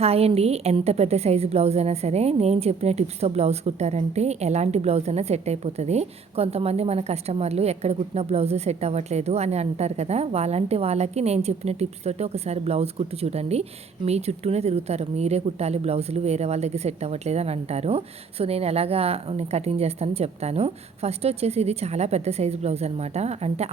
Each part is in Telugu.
హాయ్ అండి. ఎంత పెద్ద సైజు బ్లౌజ్ అయినా సరే నేను చెప్పిన టిప్స్తో బ్లౌజ్ కుట్టారంటే ఎలాంటి బ్లౌజ్ అయినా సెట్ అయిపోతుంది. కొంతమంది మన కస్టమర్లు ఎక్కడ కుట్టిన బ్లౌజ్ సెట్ అవ్వట్లేదు అని అంటారు కదా వాళ్ళంటి వాళ్ళకి నేను చెప్పిన టిప్స్ తోటి ఒకసారి బ్లౌజ్ కుట్టు చూడండి. మీ చుట్టూనే తిరుగుతారు. మీరే కుట్టాలి బ్లౌజులు వేరే వాళ్ళ దగ్గర సెట్ అవ్వట్లేదు అని అంటారు. సో నేను ఎలాగా నేను కటింగ్ చేస్తానని చెప్తాను. ఫస్ట్ వచ్చేసి ఇది చాలా పెద్ద సైజు బ్లౌజ్ అనమాట అంటే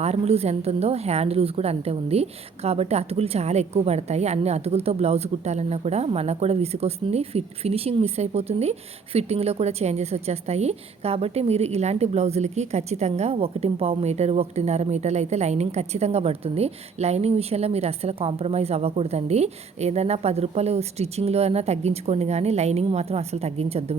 ఆర్మ్ లూజ్ ఎంత ఉందో హ్యాండ్ లూజ్ కూడా అంతే ఉంది. కాబట్టి అతుకులు చాలా ఎక్కువ పడతాయి. అన్ని అతుకులతో బ్లౌజ్ కుట్టాలన్నా కూడా మనకు కూడా విసుకొస్తుంది ఫిట్ ఫినిషింగ్ మిస్ అయిపోతుంది ఫిట్టింగ్లో కూడా చేంజెస్ వచ్చేస్తాయి. కాబట్టి మీరు ఇలాంటి బ్లౌజులకి ఖచ్చితంగా ఒకటి పావు మీటర్ ఒకటిన్నర మీటర్లు అయితే లైనింగ్ ఖచ్చితంగా పడుతుంది. లైనింగ్ విషయంలో మీరు అస్సలు కాంప్రమైజ్ అవ్వకూడదండి. ఏదైనా పది రూపాయలు స్టిచ్చింగ్లో అయినా తగ్గించుకోండి కానీ లైనింగ్ మాత్రం అసలు తగ్గించొద్దు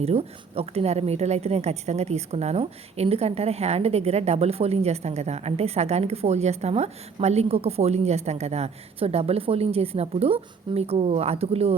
మీరు. ఒకటిన్నర మీటర్లు అయితే నేను ఖచ్చితంగా తీసుకున్నాను. ఎందుకంటారా హ్యాండ్ దగ్గర డబుల్ ఫోల్డింగ్ చేస్తాం కదా అంటే సగానికి ఫోల్డ్ చేస్తామా మళ్ళీ ఇంకొక ఫోల్డింగ్ చేస్తాం కదా. సో డబుల్ ఫోల్డింగ్ చేసినప్పుడు మీకు అతుకులు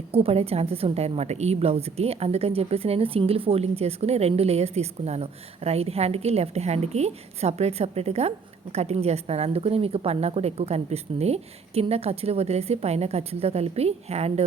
ఎక్కువ పడే ఛాన్సెస్ ఉంటాయన్నమాట ఈ బ్లౌజ్కి. అందుకని చెప్పేసి నేను సింగిల్ ఫోల్డింగ్ చేసుకుని రెండు లేయర్స్ తీసుకున్నాను. రైట్ హ్యాండ్కి లెఫ్ట్ హ్యాండ్కి సపరేట్ సపరేట్గా కటింగ్ చేస్తాను. అందుకనే మీకు పన్నా కూడా ఎక్కువ కనిపిస్తుంది. కింద ఖర్చులు వదిలేసి పైన ఖర్చులతో కలిపి హ్యాండ్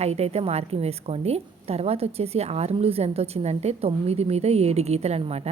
హైట్ అయితే మార్కింగ్ వేసుకోండి. తర్వాత వచ్చేసి ఆర్మ్ లూజ్ ఎంత వచ్చిందంటే తొమ్మిది మీద ఏడు గీతలు అనమాట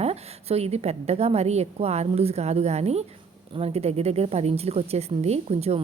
సో ఇది పెద్దగా మరీ ఎక్కువ ఆర్మ్ లూజ్ కాదు కానీ మనకి దగ్గర దగ్గర పది ఇంచులకు వచ్చేసింది. కొంచెం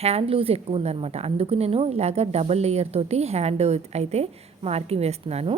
హ్యాండ్ లూజ్ ఎక్కువ ఉందనమాట అందుకు నేను ఇలాగ డబల్ లేయర్ తోటి హ్యాండ్ అయితే మార్కింగ్ వేస్తున్నాను.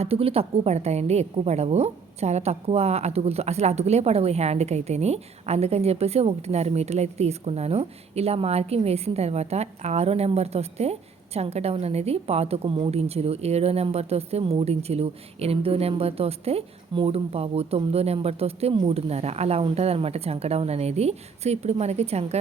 అతుకులు తక్కువ పడతాయండి ఎక్కువ పడవు. చాలా తక్కువ అతుకులతో అసలు అతుకులే పడవు హ్యాండ్కి అయితేని అందుకని చెప్పేసి ఒకటిన్నర మీటర్లు అయితే తీసుకున్నాను. ఇలా మార్కింగ్ వేసిన తర్వాత ఆరో నెంబర్తో వస్తే చంక డౌన్ అనేది పాతకు మూడించులు ఏడో నెంబర్తో వస్తే మూడించులు ఎనిమిదో నెంబర్తో వస్తే మూడు పావు తొమ్మిదో నెంబర్తో వస్తే మూడున్నర అలా ఉంటుంది అనమాట చంక డౌన్ అనేది. సో ఇప్పుడు మనకి చంక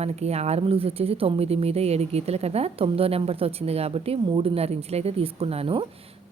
మనకి ఆర్మ్ లూజ్ వచ్చేసి తొమ్మిది మీద ఏడు గీతలు కదా తొమ్మిదో నెంబర్తో వచ్చింది కాబట్టి మూడున్నర ఇంచులు అయితే తీసుకున్నాను.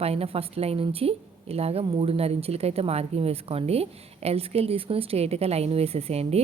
పైన ఫస్ట్ లైన్ నుంచి ఇలాగ మూడున్నర ఇంచులకైతే మార్కింగ్ వేసుకోండి. ఎల్ స్కేల్ తీసుకుని స్ట్రేట్గా లైన్ వేసేసేయండి.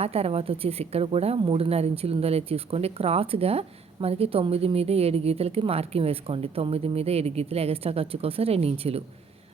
ఆ తర్వాత వచ్చేసి ఇక్కడ కూడా మూడున్నర ఇంచులు ఉందో లేదో చూసుకోండి. క్రాస్గా మనకి తొమ్మిది మీద ఏడు గీతలకి మార్కింగ్ వేసుకోండి. తొమ్మిది మీద ఏడు గీతలు ఎక్స్ట్రా ఖర్చు కోసం రెండు ఇంచులు.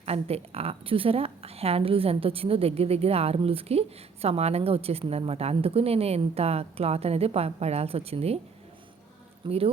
అంతే. చూసారా? హ్యాండ్ లూజ్ ఎంత వచ్చిందో దగ్గర దగ్గర ఆర్మ్ లూజ్కి సమానంగా వచ్చేసింది అనమాట అందుకు నేను ఎంత క్లాత్ అనేది పడాల్సి వచ్చింది. మీరు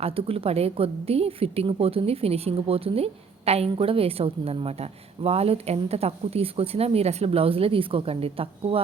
అతుకులు పడే కొద్దీ ఫిట్టింగ్ పోతుంది ఫినిషింగ్ పోతుంది. టైం కూడా వేస్ట్ అవుతుంది అనమాట వాళ్ళు ఎంత తక్కువ తీసుకొచ్చినా మీరు అసలు బ్లౌజులే తీసుకోకండి. తక్కువ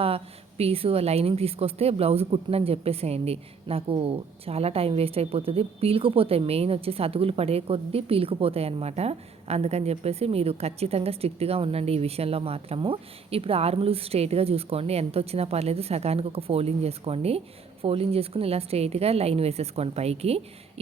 పీసు లైనింగ్ తీసుకొస్తే బ్లౌజ్ కుట్టనని చెప్పేసేయండి. నాకు చాలా టైం వేస్ట్ అయిపోతుంది. పీలుకుపోతాయి. మెయిన్ వచ్చేసి అతుకులు పడే కొద్దీ పీలుకుపోతాయి అనమాట అందుకని చెప్పేసి మీరు ఖచ్చితంగా స్ట్రిక్ట్గా ఉండండి ఈ విషయంలో మాత్రము. ఇప్పుడు ఆర్ములు స్ట్రైట్గా చూసుకోండి. ఎంత వచ్చినా పర్లేదు సగానికి ఒక ఫోల్డింగ్ చేసుకోండి. ఫోల్డింగ్ చేసుకుని ఇలా స్ట్రైట్గా లైన్ వేసేసుకోండి పైకి.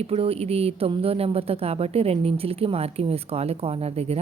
ఇప్పుడు ఇది తొమ్మిదో నెంబర్తో కాబట్టి రెండు ఇంచులకి మార్కింగ్ వేసుకోవాలి కార్నర్ దగ్గర.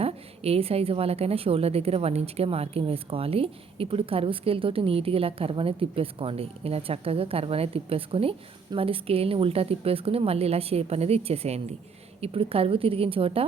ఏ సైజు వాళ్ళకైనా షోల్డర్ దగ్గర వన్ ఇంచ్కే మార్కింగ్ వేసుకోవాలి. ఇప్పుడు కరువు స్కేల్ తోటి నీట్గా ఇలా కర్వ్ అనేది తిప్పేసుకోండి. ఇలా చక్కగా కర్వ్ అనేది తిప్పేసుకొని మరి స్కేల్ని ఉల్టా తిప్పేసుకుని మళ్ళీ ఇలా షేప్ అనేది ఇచ్చేసేయండి. ఇప్పుడు కరువు తిరిగిన చోట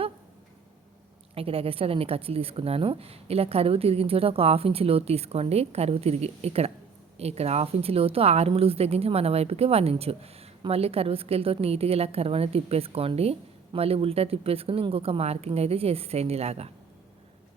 ఇక్కడ ఎగస్ట్రా రెండు ఖర్చులు తీసుకున్నాను. ఇలా కరువు తిరిగిన చోట ఒక హాఫ్ ఇంచ్ లోతు తీసుకోండి. కరువు తిరిగి ఇక్కడ ఇక్కడ హాఫ్ ఇంచ్ లోతు ఆర్మ్ దగ్గర తగ్గించి మన వైపుకి వన్ ఇంచు. మళ్ళీ కరువు స్కేల్తో నీట్గా ఇలా కరువు అనేది తిప్పేసుకోండి. మళ్ళీ ఉల్టా తిప్పేసుకుని ఇంకొక మార్కింగ్ అయితే చేసేసేయండి ఇలాగా.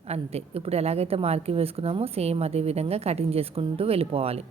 అంతే. ఇప్పుడు ఎలాగైతే మార్కింగ్ వేసుకున్నామో సేమ్ అదే విధంగా కటింగ్ చేసుకుంటూ వెళ్ళిపోవాలి.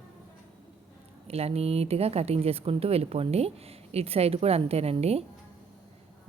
ఇలా నీట్గా కటింగ్ చేసుకుంటూ వెళ్ళిపోండి. ఇటు సైడ్ కూడా అంతేనండి.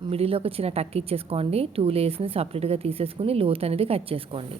మిడిల్లో ఒక చిన్న టక్ ఇచ్చేసుకోండి. టూ లేయర్స్ని సపరేట్గా తీసేసుకుని లోత్ అనేది కట్ చేసుకోండి.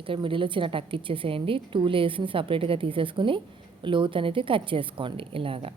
ఇక్కడ మిడిల్లో చిన్న టక్ ఇచ్చేసేయండి. టూ లేయర్స్ని సపరేట్గా తీసేసుకుని లోత్ అనేది కట్ చేసుకోండి ఇలాగా.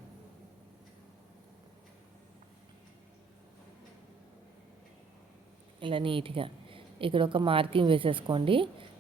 ఇలా నీట్గా ఇక్కడ ఒక మార్కింగ్ వేసేసుకోండి.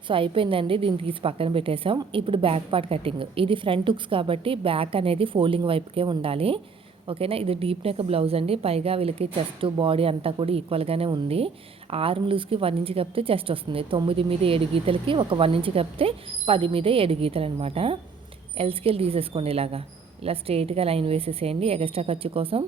సో అయిపోయిందండి. దీన్ని తీసి పక్కన పెట్టేసాం ఇప్పుడు బ్యాక్ పార్ట్ కటింగ్ ఇది ఫ్రంట్ హుక్స్ కాబట్టి బ్యాక్ అనేది ఫోల్డింగ్ వైపుకే ఉండాలి. ఓకేనా? ఇది డీప్ నెక్ బ్లౌజ్ అండి. పైగా వీళ్ళకి చెస్ట్ బాడీ అంతా కూడా ఈక్వల్గానే ఉంది. ఆర్మ్ లూజ్కి వన్ ఇంచ్ కప్పితే చెస్ట్ వస్తుంది. తొమ్మిది మీద ఏడు గీతలకి ఒక వన్ ఇంచ్ కప్పితే పది మీద ఏడు గీతలు అనమాట ఎల్ స్కేల్ తీసేసుకోండి ఇలాగా. ఇలా స్ట్రైట్గా లైన్ వేసేసేయండి. ఎక్స్ట్రా ఖర్చు కోసం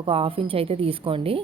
ఒక హాఫ్ ఇంచ్ అయితే తీసుకోండి.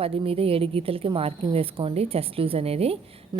పది మీద ఏడు గీతలకి మార్కింగ్ వేసుకోండి చెస్ట్ లూజ్ అనేది.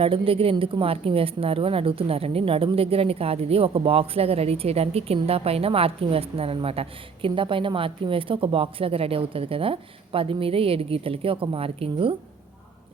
నడుము దగ్గర ఎందుకు మార్కింగ్ వేస్తున్నారు అని అడుగుతున్నారండి. నడుము దగ్గర అని కాదు ఇది ఒక బాక్స్ లాగా రెడీ చేయడానికి కింద పైన మార్కింగ్ వేస్తున్నాను అనమాట కింద పైన మార్కింగ్ వేస్తే ఒక బాక్స్ లాగా రెడీ అవుతుంది కదా. పది మీద ఏడు గీతలకి ఒక మార్కింగ్.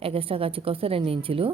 ఎక్స్ట్రా ఖర్చుకి వస్తే రెండు ఇంచులు.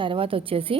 తర్వాత వచ్చేసి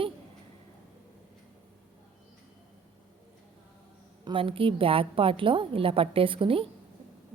మనకి బ్యాక్ పార్ట్లో ఇలా పట్టేసుకుని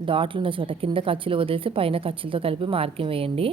డాట్లు ఉన్న చోట కింద ఖర్చులు వదిలేసి పైన ఖర్చులతో కలిపి మార్కింగ్ వేయండి.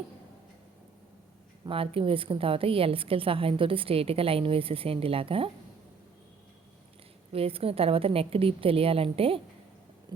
మార్కింగ్ వేసుకున్న తర్వాత ఈ ఎలస్కెల్ సహాయంతో స్ట్రైట్గా లైన్ వేసేసేయండి ఇలాగా. వేసుకున్న తర్వాత నెక్ డీప్ తెలియాలంటే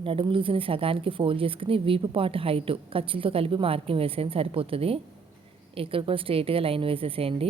నడుము లూజుని సగానికి ఫోల్డ్ చేసుకుని వీపు పాటు హైటు ఖర్చులతో కలిపి మార్కింగ్ వేసేయండి సరిపోతుంది. ఇక్కడ కూడా స్ట్రైట్గా లైన్ వేసేసేయండి.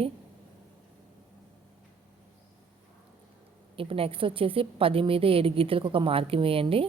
ఇప్పుడు నెక్స్ట్ వచ్చేసి పది మీద ఏడు గీతలకు ఒక మార్కింగ్ వేయండి.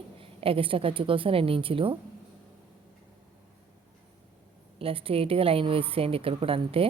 ఎక్స్ట్రా ఖర్చు కోసం రెండు ఇంచులు ఇలా స్ట్రైట్గా లైన్ వేసేయండి ఇక్కడ కూడా అంతే.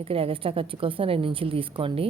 ఇక్కడ ఎక్స్ట్రా ఖర్చు కోసం రెండు ఇంచులు తీసుకోండి.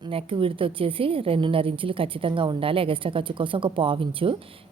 నెక్ విడత వచ్చేసి రెండున్నర ఇంచులు ఖచ్చితంగా ఉండాలి. ఎగస్ట్రా ఖర్చు కోసం ఒక పావించు.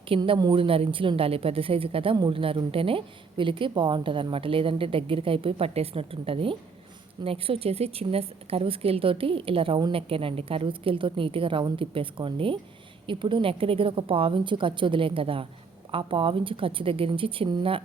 కింద మూడున్నర ఇంచులు ఉండాలి. పెద్ద సైజు కదా మూడున్నర ఉంటేనే వీళ్ళకి బాగుంటుంది అనమాట లేదంటే దగ్గరికి అయిపోయి పట్టేసినట్టు ఉంటుంది నెక్స్ట్ వచ్చేసి చిన్న కరువు స్కేల్ తోటి ఇలా రౌండ్ నెక్కేనండి. కరువు స్కేల్ తోటి నీట్గా రౌండ్ తిప్పేసుకోండి. ఇప్పుడు నెక్ దగ్గర ఒక పావించు ఖర్చు వదిలేం కదా ఆ పావించు ఖర్చు దగ్గర నుంచి చిన్న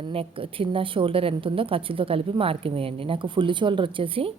నెక్ చిన్న షోల్డర్ ఎంత ఉందో ఖర్చుతో కలిపి మార్కింగ్ వేయండి. నాకు ఫుల్ షోల్డర్ వచ్చేసి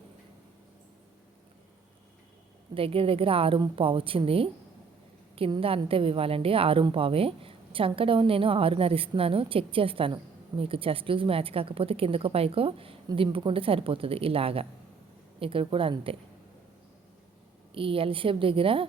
దగ్గర దగ్గర ఆరు పావు వచ్చింది. కింద అంతే ఇవ్వాలండి ఆరు పావే. చంకడం నేను ఆరున్నర ఇస్తున్నాను చెక్ చేస్తాను. మీకు చెస్ట్ లూజ్ మ్యాచ్ కాకపోతే కిందకో పైకో దింపుకుంటే సరిపోతుంది ఇలాగా. ఇక్కడ కూడా అంతే. ఈ ఎల్ షేప్ దగ్గర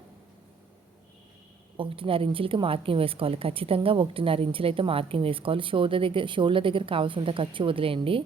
ఒకటిన్నర ఇంచులకి మార్కింగ్ వేసుకోవాలి. ఖచ్చితంగా ఒకటిన్నర ఇంచులు అయితే మార్కింగ్ వేసుకోవాలి. షోల్డర్ దగ్గర షోల్డర్ దగ్గర కావాల్సినంత ఖర్చు వదిలేయండి.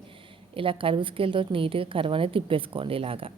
ఇలా కరువు స్కేల్తో నీట్గా కరువు అనేది తిప్పేసుకోండి ఇలాగా.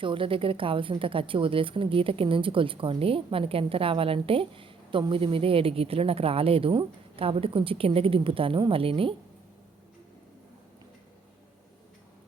షోల్డర్ దగ్గర కావాల్సినంత ఖర్చు వదిలేసుకుని గీత కింద నుంచి కొలుచుకోండి. మనకి ఎంత రావాలంటే తొమ్మిది మీద ఏడు గీతలు. నాకు రాలేదు. కాబట్టి కొంచెం కిందకి దింపుతాను మళ్ళీని.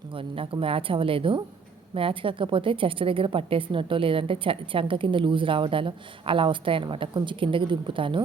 నాకు మ్యాచ్ అవ్వలేదు. మ్యాచ్ కాకపోతే చెస్ట్ దగ్గర పట్టేసినట్టు లేదంటే చంక కింద లూజ్ రావడాలో అలా వస్తాయన్నమాట. కొంచెం కిందకి దింపుతాను.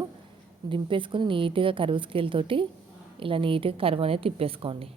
దింపేసుకుని నీట్గా కరువు స్కేల్ తోటి ఇలా నీట్గా కరువు అనేది తిప్పేసుకోండి.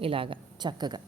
ఇలాగా చక్కగా.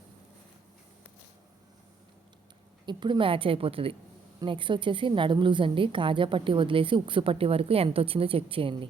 ఇప్పుడు మ్యాచ్ అయిపోతుంది. నెక్స్ట్ వచ్చేసి నడుము లూజ్ అండి. కాజా పట్టి వదిలేసి ఉక్సు పట్టి వరకు ఎంత వచ్చిందో చెక్ చేయండి.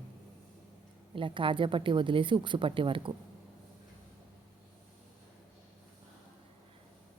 ఇలా కాజా పట్టి వదిలేసి ఉక్సు పట్టి వరకు.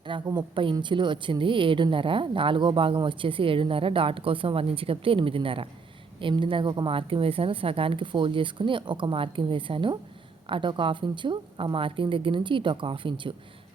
నాకు ముప్పై ఇంచులు వచ్చింది ఏడున్నర. నాలుగో భాగం వచ్చేసి ఏడున్నర. డాట్ కోసం వన్ ఇంచు కప్పితే ఎనిమిదిన్నర. ఎనిమిదిన్నరకు ఒక మార్కింగ్ వేశాను. సగానికి ఫోల్డ్ చేసుకుని ఒక మార్కింగ్ వేశాను. అటు ఒక హాఫ్ ఇంచు ఆ మార్కింగ్ దగ్గర నుంచి ఇటు ఒక హాఫ్ ఇంచు.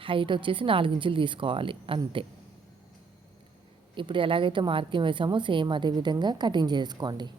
హైట్ వచ్చేసి నాలుగు ఇంచులు తీసుకోవాలి అంతే. ఇప్పుడు ఎలాగైతే మార్కింగ్ వేసామో సేమ్ అదే విధంగా కటింగ్ చేసుకోండి.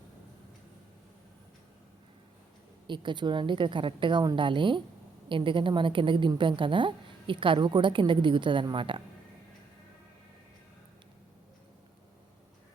ఇక్కడ చూడండి ఇక్కడ కరెక్ట్గా ఉండాలి. ఎందుకంటే మనం కిందకి దింపాం కదా ఈ కరువు కూడా కిందకి దిగుతుంది అనమాట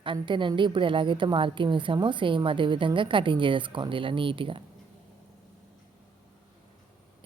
అంతేనండి ఇప్పుడు ఎలాగైతే మార్కింగ్ వేసామో సేమ్ అదే విధంగా కటింగ్ చేసుకోండి ఇలా నీట్గా.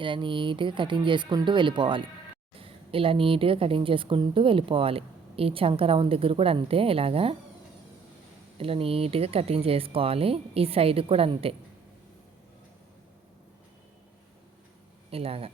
ఇలా నీట్గా కటింగ్ చేసుకుంటూ వెళ్ళిపోవాలి. ఇలా నీట్గా కటింగ్ చేసుకుంటూ వెళ్ళిపోవాలి. ఈ చంక రౌండ్ దగ్గర కూడా అంతే ఇలాగా. ఇలా నీట్గా కటింగ్ చేసుకోవాలి. ఈ సైడ్ కూడా అంతే. ఇలాగా.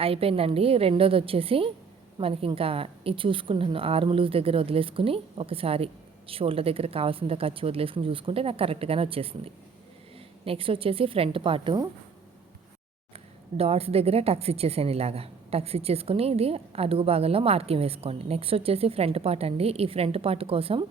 అయిపోయిందండి. రెండోది వచ్చేసి మనకి ఇంకా ఇది చూసుకుంటున్నాను. ఆర్మ్ లూజ్ దగ్గర వదిలేసుకుని ఒకసారి షోల్డర్ దగ్గర కావాల్సినంత ఖర్చు వదిలేసుకుని చూసుకుంటే నాకు కరెక్ట్గానే వచ్చేసింది. నెక్స్ట్ వచ్చేసి ఫ్రంట్ పార్టు. డాట్స్ దగ్గర టక్స్ ఇచ్చేసాను ఇలాగా. టక్స్ ఇచ్చేసుకుని ఇది అడుగు భాగంలో మార్కింగ్ వేసుకోండి. నెక్స్ట్ వచ్చేసి ఫ్రంట్ పార్ట్ అండి. ఈ ఫ్రంట్ పార్ట్ కోసం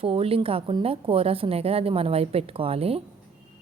ఫోల్డింగ్ కాకుండా కోరాస్ ఉన్నాయి కదా అది మన వైపు పెట్టుకోవాలి.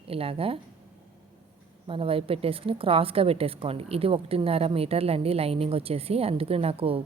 ఇలాగా. మన వైపు పెట్టేసుకుని క్రాస్గా పెట్టేసుకోండి. ఇది ఒకటిన్నర మీటర్లు అండి లైనింగ్ వచ్చేసి. అందుకని నాకు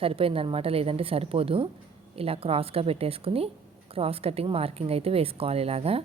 సరిపోయిందనమాట లేదంటే సరిపోదు. ఇలా క్రాస్గా పెట్టేసుకుని క్రాస్ కటింగ్ మార్కింగ్ అయితే వేసుకోవాలి ఇలాగా.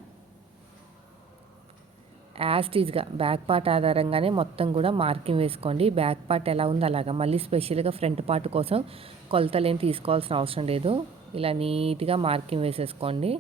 యాస్టీజ్గా బ్యాక్ పార్ట్ ఆధారంగానే మొత్తం కూడా మార్కింగ్ వేసుకోండి. బ్యాక్ పార్ట్ ఎలా ఉందో అలాగా. మళ్ళీ స్పెషల్గా ఫ్రంట్ పార్ట్ కోసం కొలతలు తీసుకోవాల్సిన అవసరం లేదు. ఇలా నీట్గా మార్కింగ్ వేసేసుకోండి.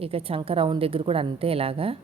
ఇక చంక రౌండ్ దగ్గర కూడా అంతే ఇలాగా.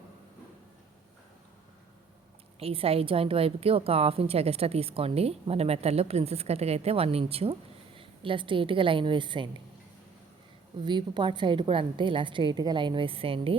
ఈ సైడ్ జాయింట్ వైపుకి ఒక హాఫ్ ఇంచ్ ఎగస్ట్రా తీసుకోండి. మన మెథడ్లో ప్రిన్సెస్ కట్గా అయితే వన్ ఇంచు ఇలా స్ట్రైట్గా లైన్ వేసేయండి. వీపు పార్ట్ సైడ్ కూడా అంతే ఇలా స్ట్రైట్గా లైన్ వేసేయండి.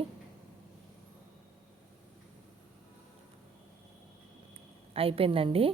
అయిపోయిందండి.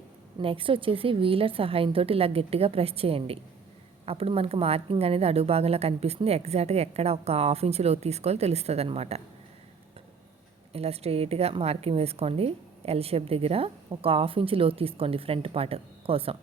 నెక్స్ట్ వచ్చేసి వీలర్ సహాయంతో ఇలా గట్టిగా ప్రెస్ చేయండి. అప్పుడు మనకు మార్కింగ్ అనేది అడుగు భాగంలో కనిపిస్తుంది. ఎగ్జాక్ట్గా ఎక్కడ ఒక హాఫ్ ఇంచులో తీసుకోవాలో తెలుస్తుంది అనమాట ఇలా స్ట్రైట్గా మార్కింగ్ వేసుకోండి. ఎల్ షేప్ దగ్గర ఒక హాఫ్ ఇంచ్ లోతు తీసుకోండి ఫ్రంట్ పార్ట్ కోసం.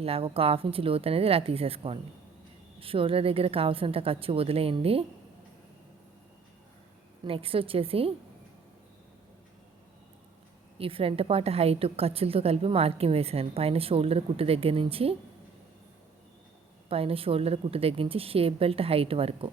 ఇలాగ ఒక హాఫ్ ఇంచ్ లోతు అనేది ఇలా తీసేసుకోండి. షోల్డర్ దగ్గర కావాల్సినంత ఖర్చు వదిలేయండి. నెక్స్ట్ వచ్చేసి ఈ ఫ్రంట్ పార్ట్ హైట్ ఖర్చులతో కలిపి మార్కింగ్ వేసాను పైన షోల్డర్ కుట్టు దగ్గర నుంచి పైన షోల్డర్ కుట్టు దగ్గర నుంచి షేప్ బెల్ట్ హైట్ వరకు.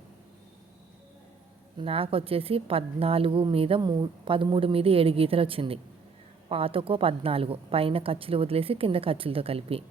నాకు వచ్చేసి పద్నాలుగు మీద మూ పదమూడు మీద ఏడు గీతలు వచ్చింది పాతకో పద్నాలుగు. పైన ఖర్చులు వదిలేసి కింద ఖర్చులతో కలిపి.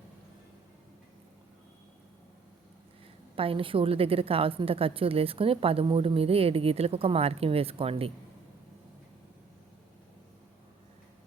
పైన షోల్డర్ దగ్గర కావాల్సినంత ఖర్చు వదిలేసుకొని పదమూడు మీద ఏడు గీతలకు ఒక మార్కింగ్ వేసుకోండి.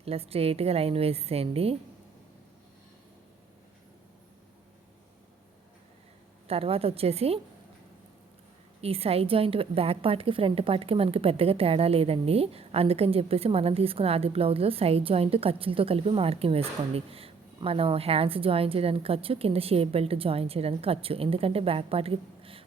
ఇలా స్ట్రైట్గా లైన్ వేసేయండి. తర్వాత వచ్చేసి ఈ సైడ్ జాయింట్ బ్యాక్ పార్ట్కి ఫ్రంట్ పార్ట్కి మనకి పెద్దగా తేడా లేదండి. అందుకని చెప్పేసి మనం తీసుకున్న ఆది బ్లౌజ్లో సైడ్ జాయింట్ ఖర్చులతో కలిపి మార్కింగ్ వేసుకోండి. మనం హ్యాండ్స్ జాయిన్ చేయడానికి ఖర్చు కింద షేప్ బెల్ట్ జాయిన్ చేయడానికి ఖర్చు. ఎందుకంటే బ్యాక్ పార్ట్కి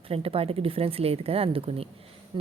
ఫ్రంట్ పార్ట్కి డిఫరెన్స్ లేదు కదా అందుకుని.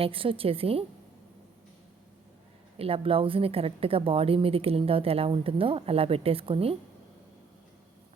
నెక్స్ట్ వచ్చేసి ఇలా బ్లౌజ్ని కరెక్ట్గా బాడీ మీదకి వెళ్ళిన తర్వాత ఎలా ఉంటుందో అలా పెట్టేసుకొని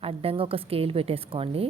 అడ్డంగా ఒక స్కేల్ పెట్టేసుకోండి.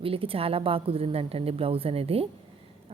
వీళ్ళకి చాలా బాగా కుదిరిందంటండి బ్లౌజ్ అనేది.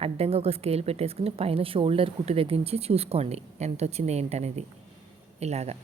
అడ్డంగా ఒక స్కేల్ పెట్టేసుకుని పైన షోల్డర్ కుట్టు తగ్గించి చూసుకోండి ఎంత వచ్చింది ఏంటనేది. ఇలాగా.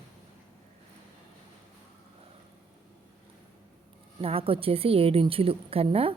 నాకు వచ్చేసి ఏడు ఇంచులు కన్నా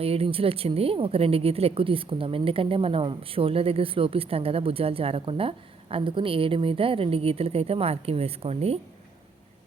ఏడు ఇంచులు వచ్చింది. ఒక రెండు గీతలు ఎక్కువ తీసుకుందాం. ఎందుకంటే మనం షోల్డర్ దగ్గర స్లోప్ ఇస్తాం కదా భుజాలు జారకుండా. అందుకుని ఏడు మీద రెండు గీతలకైతే మార్కింగ్ వేసుకోండి.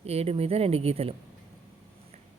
ఏడు మీద రెండు గీతలు.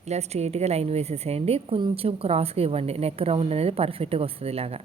ఇలా స్ట్రేట్గా లైన్ వేసేసేయండి. కొంచెం క్రాస్గా ఇవ్వండి. నెక్ రౌండ్ అనేది పర్ఫెక్ట్గా వస్తుంది ఇలాగా.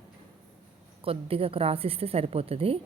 కొద్దిగా క్రాస్ ఇస్తే సరిపోతుంది.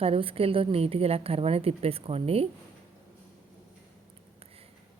కరువు స్కేల్తో నీట్గా ఇలా కర్వ్ అనేది తిప్పేసుకోండి.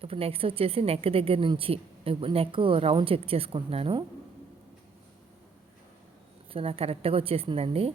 ఇప్పుడు నెక్స్ట్ వచ్చేసి నెక్ దగ్గర నుంచి నెక్ రౌండ్ చెక్ చేసుకుంటున్నాను. సో నాకు కరెక్ట్గా వచ్చేసిందండి.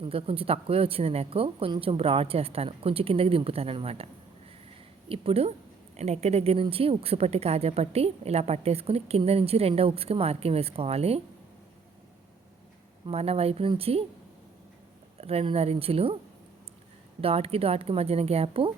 ఇంకా కొంచెం తక్కువే వచ్చింది నెక్. కొంచెం బ్రాడ్ చేస్తాను. కొంచెం కిందకి దింపుతాను అనమాట ఇప్పుడు నెక్ దగ్గర నుంచి ఉక్సు పట్టి కాజా పట్టి ఇలా పట్టేసుకుని కింద నుంచి రెండో ఉక్స్కి మార్కింగ్ వేసుకోవాలి. మన వైపు నుంచి రెండున్నర ఇంచులు డాట్కి డాట్కి మధ్యన గ్యాప్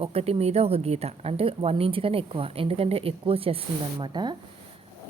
ఒకటి మీద ఒక గీత అంటే వన్ ఇంచ్ కన్నా ఎక్కువ ఎందుకంటే ఎక్కువ చేస్తుంది అనమాట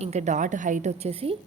ఇంకా డాట్ హైట్ వచ్చేసి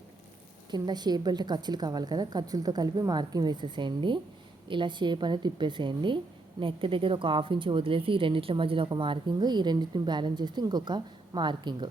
కింద షేప్ బెల్ట్ ఖర్చులు కావాలి కదా ఖర్చులతో కలిపి మార్కింగ్ వేసేసేయండి. ఇలా షేప్ అనేది తిప్పేసేయండి. నెక్ దగ్గర ఒక హాఫ్ ఇంచ్ వదిలేసి ఈ రెండింటి మధ్యలో ఒక మార్కింగ్ ఈ రెండింటిని బ్యాలెన్స్ చేస్తే ఇంకొక మార్కింగ్.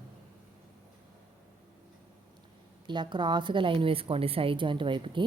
ఇలా క్రాస్గా లైన్ వేసుకోండి సైడ్ జాయింట్ వైపుకి.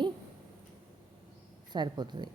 సరిపోతుంది.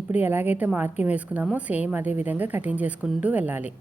ఇప్పుడు ఎలాగైతే మార్కింగ్ వేసుకున్నామో సేమ్ అదే విధంగా కటింగ్ చేసుకుంటూ వెళ్ళాలి.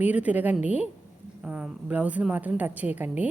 మీరు తిరగండి. బ్లౌజ్ని మాత్రం టచ్ చేయకండి.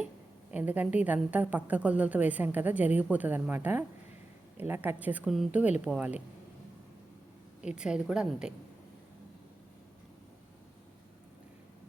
ఎందుకంటే ఇదంతా పక్క కొలతలతో వేసాం కదా జరిగిపోతుంది అనమాట ఇలా కట్ చేసుకుంటూ వెళ్ళిపోవాలి. ఇటు సైడ్ కూడా అంతే.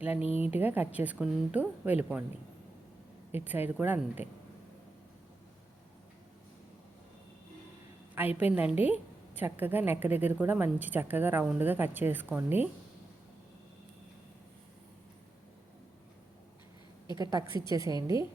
ఇలా నీట్గా కట్ చేసుకుంటూ వెళ్ళిపోండి. ఇటు సైడ్ కూడా అంతే. అయిపోయిందండి. చక్కగా నెక్ దగ్గర కూడా మంచి చక్కగా రౌండ్గా కట్ చేసుకోండి. ఇక టక్స్ ఇచ్చేసేయండి.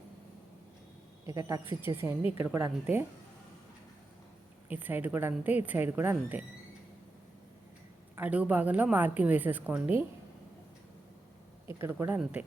ఇక టక్స్ ఇచ్చేసేయండి. ఇక్కడ కూడా అంతే. ఇటు సైడ్ కూడా అంతే. ఇటు సైడ్ కూడా అంతే. అడుగు భాగంలో మార్కింగ్ వేసేసుకోండి. ఇక్కడ కూడా అంతే.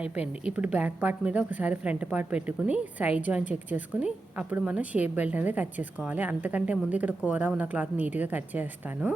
అయిపోయింది. ఇప్పుడు బ్యాక్ పార్ట్ మీద ఒకసారి ఫ్రంట్ పార్ట్ పెట్టుకుని సైడ్ జాయిన్ చెక్ చేసుకుని అప్పుడు మనం షేప్ బెల్ట్ అనేది కట్ చేసుకోవాలి. అంతకంటే ముందు ఇక్కడ కూర ఉన్న క్లాత్ నీట్గా కట్ చేస్తాను.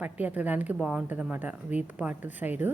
పట్టి ఎతకడానికి బాగుంటుంది అన్నమాట వీప్ పార్ట్ సైడు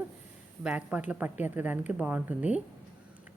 బ్యాక్ పార్ట్లో పట్టి ఎతకడానికి బాగుంటుంది.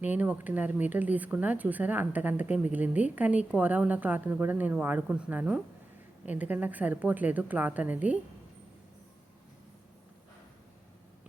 నేను ఒకటిన్నర మీటర్లు తీసుకున్నా చూసారా అంతకంతకే మిగిలింది. కానీ కూర ఉన్న క్లాత్ని కూడా నేను వాడుకుంటున్నాను. ఎందుకంటే నాకు సరిపోవట్లేదు క్లాత్ అనేది.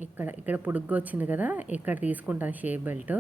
ఇక్కడ ఇక్కడ పొడుగ్గా వచ్చింది కదా ఇక్కడ తీసుకుంటాను షేప్ బెల్ట్.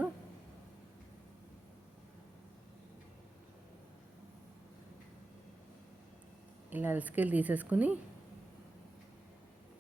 ఇలా స్కేల్ తీసేసుకుని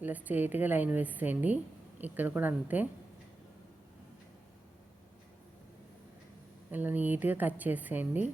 ఇలా స్ట్రేట్గా లైన్ వేసేయండి. ఇక్కడ కూడా అంతే. ఇలా నీట్గా కట్ చేసేయండి.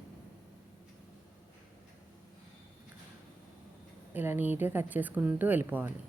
ఇలా నీట్గా కట్ చేసుకుంటూ వెళ్ళిపోవాలి.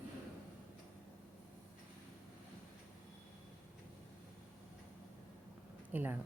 ఇలా.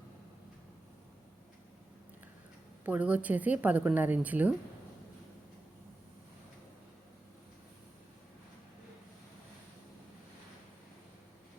పొడుగు వచ్చేసి పదకొండున్నర ఇంచులు.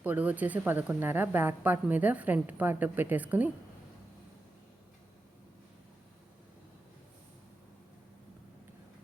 పొడుగు వచ్చేసి పదకొండున్నర బ్యాక్ పార్ట్ మీద ఫ్రంట్ పార్ట్ పెట్టేసుకుని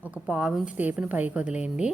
ఒక పావు ఇంచు టేపుని పైకి వదిలేయండి.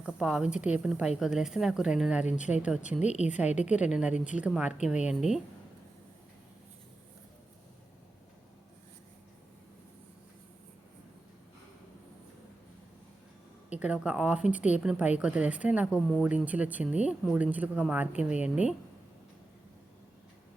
ఒక పావు ఇంచు టేపుని పైకి వదిలేస్తే నాకు రెండున్నర ఇంచులు అయితే వచ్చింది. ఈ సైడ్కి రెండున్నర ఇంచులకి మార్కింగ్ వేయండి. ఇక్కడ ఒక హాఫ్ ఇంచ్ టేపుని పైకి వదిలేస్తే నాకు మూడు ఇంచులు వచ్చింది. మూడు ఇంచులకు ఒక మార్కింగ్ వేయండి.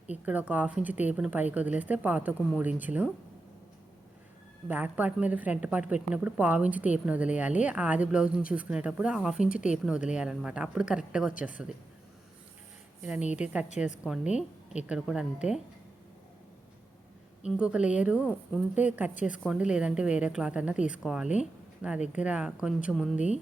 ఇక్కడ ఒక హాఫ్ ఇంచ్ టేపును పైకి వదిలేస్తే పాత ఒక మూడు ఇంచులు. బ్యాక్ పార్ట్ మీద ఫ్రంట్ పార్ట్ పెట్టినప్పుడు పావు ఇంచ్ టేప్ను వదిలేయాలి. ఆది బ్లౌజ్ని చూసుకునేటప్పుడు హాఫ్ ఇంచ్ టేప్ను వదిలేయాలన్నమాట. అప్పుడు కరెక్ట్గా వచ్చేస్తుంది. ఇలా నీట్గా కట్ చేసుకోండి. ఇక్కడ కూడా అంతే. ఇంకొక లేయరు ఉంటే కట్ చేసుకోండి. లేదంటే వేరే క్లాత్ అన్నా తీసుకోవాలి. నా దగ్గర కొంచెం ఉంది.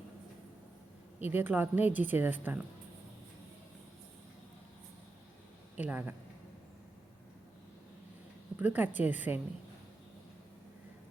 ఇదే క్లాత్ని ఎడ్జి చేసేస్తాను. ఇలాగా. ఇప్పుడు కట్ చేసేయండి.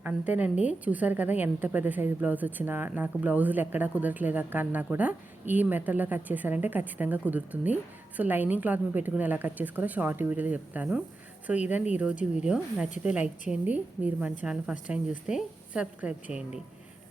అంతేనండి. చూసారు కదా ఎంత పెద్ద సైజు బ్లౌజ్ వచ్చినా నాకు బ్లౌజులు ఎక్కడా కుదరట్లేదు అక్క అన్నా కూడా ఈ మెథడ్లో కట్ చేశారంటే ఖచ్చితంగా కుదురుతుంది. సో లైనింగ్ క్లాత్ మీద పెట్టుకుని ఎలా కట్ చేసుకోవాలో షార్ట్ వీడియోలో చెప్తాను. సో ఇదండి ఈరోజు వీడియో. నచ్చితే లైక్ చేయండి. మీరు మన ఛానల్ ఫస్ట్ టైం చూస్తే సబ్స్క్రైబ్ చేయండి.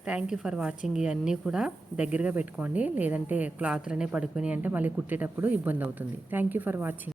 Thank you for watching. ఇవన్నీ కూడా దగ్గరగా పెట్టుకోండి. లేదంటే క్లాత్లనే పడుకుని అంటే మళ్ళీ కుట్టేటప్పుడు ఇబ్బంది అవుతుంది. Thank you for watching.